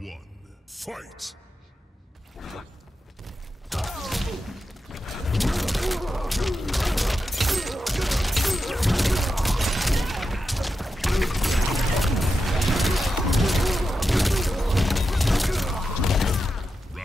one. Fight!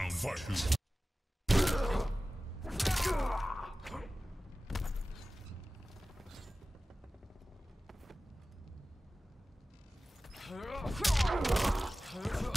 Fight.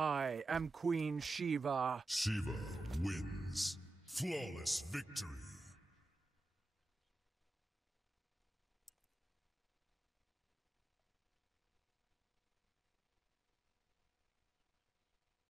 I am Queen Shiva. Shiva wins. Flawless victory.